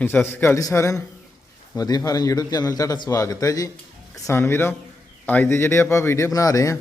ਹਾਂਜੀ, ਸਤਿ ਸ਼੍ਰੀ ਅਕਾਲ ਜੀ ਸਾਰਿਆਂ ਨੂੰ। ਵਧੀਆ ਫਾਰਮ YouTube ਚੈਨਲ ਤੁਹਾਡਾ ਸਵਾਗਤ ਹੈ ਜੀ। ਕਿਸਾਨ ਵੀਰੋ ਅੱਜ ਦੇ ਜਿਹੜੇ ਆਪਾਂ ਵੀਡੀਓ ਬਣਾ ਰਹੇ ਆ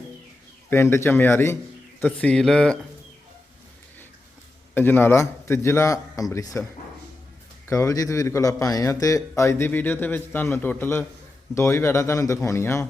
ਪਿੰਡ ਚਮਿਆਰੀ ਤਹਿਸੀਲ ਅਜਨਾਲਾ ਤੇ ਜ਼ਿਲ੍ਹਾ ਅੰਮ੍ਰਿਤਸਰ। ਕਵਲਜੀਤ ਵੀਰ ਕੋਲ ਆਪਾਂ ਆਏ ਆ ਤੇ ਅੱਜ ਦੀ ਵੀਡੀਓ ਦੇ ਵਿੱਚ ਤੁਹਾਨੂੰ ਟੋਟਲ ਦੋ ਹੀ ਵੈੜਾਂ ਤੁਹਾਨੂੰ ਦਿਖਾਉਣੀਆਂ ਵਾ।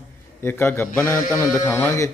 ਇੱਕ ਆ ਗੱਬਨ ਤੁਹਾਨੂੰ ਦਿਖਾਵਾਂਗੇ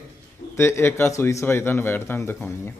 ਤੇ ਇੱਕ ਆ ਸੂਈ ਸਵਾਈ ਤੁਹਾਨੂੰ ਵੈੜ ਤੁਹਾਨੂੰ ਦਿਖਾਉਣੀ ਆ।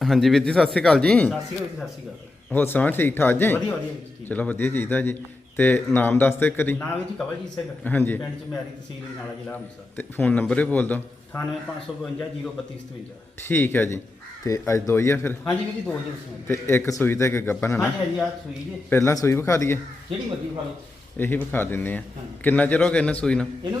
ਹਾਂਜੀ ਵੀਰ ਜੀ ਸਤਿ ਸ਼੍ਰੀ ਅਕਾਲ ਜੀ। ਸਤਿ ਸ਼੍ਰੀ ਅਕਾਲ ਸਤਿ ਸ਼੍ਰੀ ਅਕਾਲ। ਹੋਰ ਸੁਣਾ ਠੀਕ ਠਾਕ ਜੀ? ਵਧੀਆ ਵਧੀਆ ਜੀ। ਚਲੋ ਵਧੀਆ ਚਾਹੀਦਾ ਜੀ। ਤੇ ਨਾਮ ਦੱਸ ਦੇ ਕਰੀ ਨਾਮ ਹੈ ਜੀ ਕਵਲਜੀਤ ਸਿੰਘ। ਹਾਂਜੀ। ਪਿੰਡ ਚ ਮੈਰੀ ਤਹਿਸੀਲ ਨਾਲਾ ਜ਼ਿਲ੍ਹਾ ਅੰਮ੍ਰਿਤਸਰ। ਤੇ ਫੋਨ ਨੰਬਰ ਵੀ ਬੋਲ ਦੋ 9855023257 ਠੀਕ ਹੈ ਜੀ। ਤੇ ਅੱਜ ਦੋ ਹੀ ਆ ਫਿਰ? ਹਾਂਜੀ ਵੀਰ ਜੀ ਦੋ ਜੀ ਤੇ ਇੱਕ ਸੂਈ ਤੇ ਇੱਕ ਹੈ ਨਾ? ਹਾਂਜੀ ਹਾਂਜੀ ਆ ਸੂਈ ਜੀ। ਪਹਿਲਾਂ ਸੂਈ ਵਿਖਾ ਦਈਏ। ਜਿਹੜੀ ਮਰਜ਼ੀ ਲਓ। ਇਹੀ ਵਿਖਾ ਦਿੰਨੇ ਆ। ਕਿੰਨਾ ਚਿਰ ਹੋ ਗਿਆ ਇਹਨੂੰ ਸੂਈ ਨੂੰ? ਇਹਨੂੰ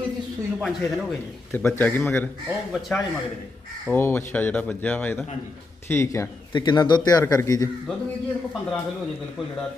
ਵੀ ਸੂਈ ਨੂੰ 5-6 ਦਿਨ ਹੋ ਗਏ ਜੀ। ਤੇ ਬੱਚਾ ਕੀ ਮਗਰ? ਉਹ ਬੱਚਾ ਜੇ ਮਗਦੇ ਦੇ ਉਹ ਅੱਛਾ ਜਿਹੜਾ ਵੱਜਿਆ ਵਾ ਇਹਦਾ? ਹਾਂਜੀ। ਠੀਕ ਆ। ਤੇ ਕਿੰਨਾ ਦੁੱਧ ਤਿਆਰ ਕਰ ਗਈ ਜੀ? ਦੁੱਧ ਵੀਰ ਜੀ ਇਹਦੇ ਕੋਲ 15 ਕਿਲੋ ਹੋ ਜੇ ਬਿਲਕੁਲ ਜਿਹੜਾ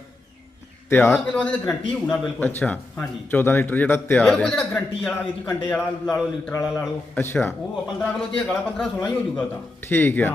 ਤਿਆਰ? ਕਿਲੋ ਦੀ ਗਰੰਟੀ ਨਾ ਬਿਲਕੁਲ। ਅੱਛਾ। ਹਾਂਜੀ। 14 ਲੀਟਰ ਜਿਹੜਾ ਤਿਆਰ ਬਿਲਕੁਲ ਹੈ ਜਿਹੜਾ ਗਰੰਟੀ ਵਾਲਾ ਜੀ ਕੰਡੇ ਵਾਲਾ ਲਾ ਲਓ ਲੀਟਰ ਵਾਲਾ ਲਾ ਲਓ। ਅੱਛਾ। ਉਹ 15 ਕਿਲੋ ਜੇ ਗਲਾ 15 16 ਹੀ ਹੋ ਜਾਊਗਾ ਤਾਂ ਠੀਕ ਆ।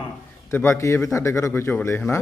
ਤੇ ਬਾਕੀ ਇਹ ਵੀ ਤੁਹਾਡੇ ਘਰੋਂ ਕੋਈ ਚੋਲੇ ਹਨਾ?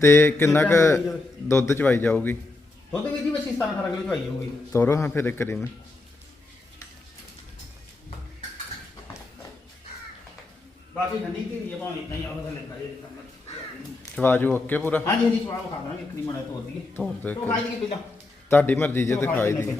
ਤੇ ਕਿੰਨਾ ਕੁ ਦੁੱਧ ਚਵਾਈ ਜਾਊਗੀ? ਦੁੱਧ ਵੀਰ ਜੀ ਵਿੱਚ 17 18 ਕਿਲੋ ਚਵਾਈ ਹੋਊਗੀ। ਤੋਰੋ ਹਾਂ ਫਿਰ ਇੱਕ ਵਾਰੀ ਨੂੰ ਬਾਕੀ ਠੰਡੀ ਧੀਰੀ ਆ ਭਾਵੇਂ ਇਦਾਂ ਹੀ ਆਉਂਦਾ ਲੈਂਦਾ ਜੇ ਨੰਬਰ ਚਵਾਜੂ ਓਕੇ ਪੂਰਾ? ਹਾਂਜੀ ਹਾਂਜੀ ਸਵਾਲ ਵਿਖਾ ਦਾਂਗੇ ਇੱਕ ਮਣਾ ਤੋੜ ਦਈਏ। ਤੋਰ ਦਿਓ ਇੱਕ ਉਹ ਖਾਈ ਦੀ ਪਹਿਲਾਂ। ਤੁਹਾਡੀ ਮਰਜ਼ੀ ਜੇ ਤੇ ਖਾਈ ਦੀ।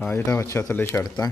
ਹਾਂ ਜਿਹੜਾ ਬੱਚਾ ਥੱਲੇ ਛੱਡਤਾ।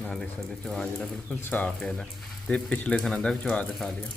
ਨਾਲ ਦੇਖ ਸਕਦੇ ਚਵਾ ਜਿਹੜਾ ਬਿਲਕੁਲ ਸਾਫ਼ ਹੈ ਇਹਦਾ। ਤੇ ਪਿਛਲੇ ਸਨਾਂ ਦਾ ਵੀ ਚਵਾ ਦਿਖਾ ਲਿਆ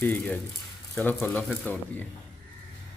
ਠੀਕ ਹੈ ਜੀ। ਚਲੋ ਖੋਲੋ ਫਿਰ ਤੋੜ ਦਈਏ।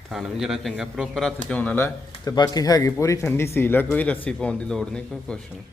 ਥਾਣ ਵੀ ਜਿਹੜਾ ਚੰਗਾ ਪ੍ਰੋਪਰ ਹੱਥ ਚ ਆਉਣ ਵਾਲਾ ਹੈ। ਤੇ ਬਾਕੀ ਹੈਗੀ ਪੂਰੀ ਠੰਡੀ ਸੀਲ ਆ, ਕੋਈ ਰੱਸੀ ਪਾਉਣ ਦੀ ਲੋੜ ਨਹੀਂ, ਕੋਈ ਕੁਛ ਨਹੀਂ।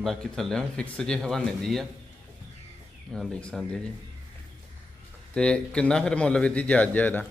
ਬਾਕੀ ਥੱਲੇ ਫਿਕਸ ਜੇ ਹਵਾਨੇ ਦੀ ਆ। ਆ ਦੇਖ ਸਕਦੇ ਜੀ। ਤੇ ਕਿੰਨਾ ਫਿਰ ਮੁੱਲ ਵੀ ਦੀ ਜਾਇਜ਼ ਹੈ ਇਹਦਾ?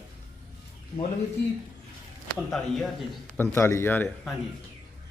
ਮੁੱਲ ਵੀਰ ਜੀ 45000 ਜੀ 45000 ਆ। ਹਾਂਜੀ।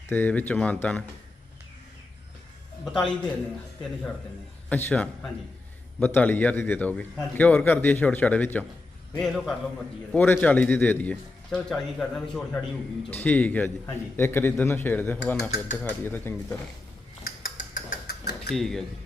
ਤੇ ਵਿੱਚ ਮਾਨਤਨ? 42 ਦੇ ਦਿੰਦੇ ਆ ਤਿੰਨ ਛੱਡ ਦਿੰਦੇ ਆ। ਅੱਛਾ। ਹਾਂਜੀ। 42000 ਦੀ ਦੇ ਦੋਗੇ। ਹਾਂਜੀ। ਕਿ ਹੋਰ ਕਰ ਦਈਏ ਛੋਟ ਛਾੜੇ ਵਿੱਚੋਂ? ਵੇਖ ਲਓ ਕਰ ਲਓ ਮਰਜ਼ੀ ਇਹਦੇ। ਪੂਰੇ 40 ਦੀ ਦੇ ਦਈਏ। ਚਲੋ 40 ਕਰਦਾ ਵੀ ਛੋੜ ਛਾੜੀ ਹੋਊਗੀ ਵਿੱਚੋਂ। ਠੀਕ ਹੈ ਜੀ। ਹਾਂਜੀ। ਇੱਕ ਵਾਰੀ ਇੱਧਰ ਨੂੰ ਛੇੜ ਦੇ ਹਵਾਨਾ ਫਿਰ ਦਿਖਾ ਦਈਏ ਤਾਂ ਚੰਗੀ ਤਰ੍ਹਾਂ। ਠੀਕ ਹੈ ਜੀ।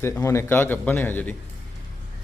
ਤੇ ਹੁਣ ਇੱਕ ਆ ਗੱਬਨ ਆ ਜਿਹੜੀ।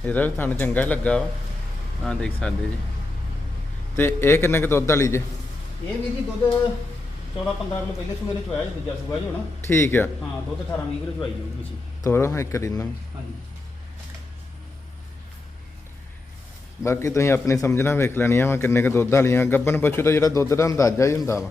ਇਹਦਾ ਵੀ ਥਣ ਚੰਗਾ ਹੀ ਲੱਗਾ ਵਾ। ਆਹ ਦੇਖ ਸਕਦੇ ਜੀ। ਤੇ ਇਹ ਕਿੰਨੇ ਕੁ ਦੁੱਧ ਵਾਲੀ ਜੇ? ਇਹ ਵੀਰ ਜੀ ਦੁੱਧ 14 15 ਕਿਲੋ ਪਹਿਲੇ ਸੂਏ ਨੇ ਚਵਾਇਆ ਜੀ ਦੂਜਾ ਸੂਆ ਜੀ ਹੁਣ। ਠੀਕ ਆ। ਹਾਂ ਦੁੱਧ 18 20 ਕਿਲੋ ਜਾਊਗੀ ਵਿੱਚ ਤੋਰੋ ਹਾਂ ਇੱਕ ਵਾਰੀ ਨੂੰ ਹਾਂਜੀ। ਬਾਕੀ ਤੁਸੀਂ ਆਪਣੀ ਸਮਝਣਾ ਵੇਖ ਲੈਣੀਆਂ ਵਾ ਕਿੰਨੇ ਕੁ ਦੁੱਧ ਵਾਲੀਆਂ। ਗੱਬਨ ਪਸ਼ੂ ਦਾ ਜਿਹੜਾ ਦੁੱਧ ਦਾ ਅੰਦਾਜ਼ਾ ਹੀ ਹੁੰਦਾ ਵਾ।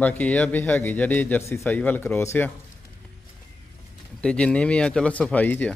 ਬਾਕੀ ਇਹ ਆ ਵੀ ਹੈਗੀ ਜਿਹੜੀ ਜਰਸੀ ਸਾਈਵਾਲ ਕ੍ਰੋਸ ਆ। ਤੇ ਜਿੰਨੀ ਵੀ ਆ ਚਲੋ ਸਫ਼ਾਈ 'ਚ ਆ।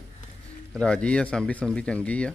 ਰਾਜੀ ਆ ਸੰਭੀ ਸੰਭੀ ਚੰਗੀ ਆ।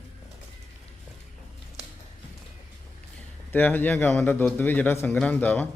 ਤੇ ਇਹੋ ਜਿਹੀਆਂ ਗਾਵਾਂ ਦਾ ਦੁੱਧ ਵੀ ਜਿਹੜਾ ਸੰਘਣਾ ਹੁੰਦਾ ਵਾ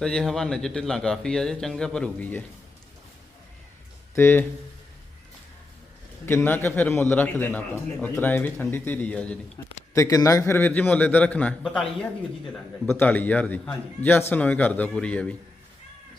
ਤੇ ਜੇ ਹਵਾਨੇ 'ਚ ਢਿੱਲਾਂ ਕਾਫੀ ਆ ਜੇ ਚੰਗਾ ਭਰੂਗੀ ਇਹ। ਤੇ ਕਿੰਨਾ ਕੁ ਫਿਰ ਮੁੱਲ ਰੱਖ ਦੇਣਾ ਆਪਾਂ? ਉਸ ਤਰ੍ਹਾਂ ਇਹ ਵੀ ਠੰਡੀ ਧੀਰੀ ਆ ਜਿਹੜੀ। ਤੇ ਕਿੰਨਾ ਕੁ ਫਿਰ ਵੀਰ ਜੀ ਮੁੱਲ ਇਹਦਾ ਰੱਖਣਾ 42000 ਦੀ ਵੀਰ ਜੀ ਦੇ ਦਾਂਗੇ। 42000 ਦੀ। ਹਾਂਜੀ। ਜੱਸ ਨੋ ਹੀ ਕਰ ਦੋ ਪੂਰੀ ਇਹ ਵੀ।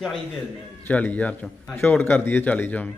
40 ਦੇ ਦਿੰਦੇ ਆ ਜੀ। 40000 ਚੋਂ। ਹਾਂਜੀ। ਛੋੜ ਕਰ ਦਈਏ 40 ਚੋਂ ਵੀ।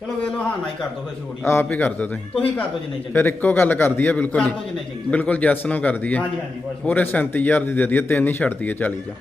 ਚਲੋ ਵੇਖ ਲਓ ਹਾਂ ਨਾ ਹੀ ਕਰ ਦੋ ਫਿਰ ਛੋੜ ਆਪ ਹੀ ਕਰ ਦਿਓ ਤੁਸੀਂ। ਤੁਸੀਂ ਕਰ ਦੋ ਜਿੰਨੇ ਚੰਗੇ। ਫਿਰ ਇੱਕੋ ਗੱਲ ਕਰ ਦਈਏ ਬਿਲਕੁਲ ਕਰ ਹੀ ਦੋ ਜਿੰਨੇ ਚੰਗੇ। ਬਿਲਕੁਲ ਜੱਸ ਨੋ ਕਰ ਦਈਏ। ਹਾਂਜੀ ਹਾਂਜੀ ਬਹੁਤ ਪੂਰੇ 37000 ਦੀ ਦੇ ਦਈਏ ਤਿੰਨ ਹੀ ਛੱਡ ਦਈਏ 40 ਚੋਂ।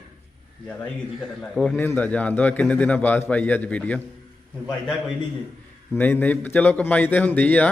ਜ਼ਿਆਦਾ ਹੀ ਜੀ ਕਦਰ ਲਾਇਆ ਕੁਛ ਨਹੀਂ ਹੁੰਦਾ ਜਾਣਦਾ ਕਿੰਨੇ ਦਿਨਾਂ ਬਾਅਦ ਪਾਈ ਅੱਜ ਵੀਡੀਓ ਵਾਇਦਾ ਕੋਈ ਨਹੀਂ ਜੀ। ਨਹੀਂ ਨਹੀਂ ਚਲੋ ਕਮਾਈ ਤੇ ਹੁੰਦੀ ਆ।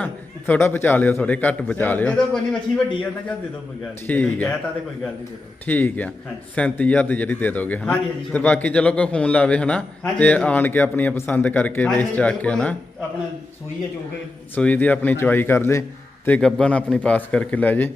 ਥੋੜਾ ਬਚਾ ਲਿਓ ਥੋੜੇ ਘੱਟ ਬਚਾ ਲਿਓ। ਦੇ ਦੋ ਕੋਈ ਮੱਛੀ ਵੱਡੀ ਆ ਉਹਨਾਂ ਦੇ ਦੋ ਕੋਈ ਗੱਲ ਨਹੀਂ ਠੀਕ ਹੈ। ਕਹਿਤਾ ਤੇ ਕੋਈ ਗੱਲ ਨਹੀਂ ਦੇ ਦੋ। ਠੀਕ ਆ। ਹਾਂਜੀ। 37000 ਦੀ ਜਿਹੜੀ ਦੇ ਦੋਗੇ ਹਨਾ? ਹਾਂਜੀ, ਹਾਂਜੀ, ਤੇ। ਬਾਕੀ ਚਲੋ ਕੋਈ ਫੋਨ ਲਾਵੇ ਹਨਾ? ਹਾਂਜੀ, ਤੇ ਹਾਂਜੀ। ਆਣ ਕੇ ਆਪਣੀਆਂ ਪਸੰਦ ਕਰਕੇ ਵੇਚ ਹਾਂਜੀ, ਚੱਕ ਕੇ ਹਨਾ? ਬਿਲਕੁਲ ਆਪਣਾ ਸੂਈ ਜੋ ਕਿ ਸੂਈ ਦੀ ਆਪਣੀ ਚਵਾਈ ਕਰ ਲੇ ਤੇ ਗੱਬਨ ਆਪਣੀ ਪਾਸ ਕਰਕੇ ਲੈ ਜੇ।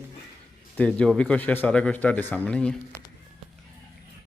ਤੇ ਜੋ ਵੀ ਕੁਛ ਹੈ ਸਾਰਾ ਕੁਝ ਤੁਹਾਡੇ ਸਾਹਮਣੇ ਹੀ ਹੈ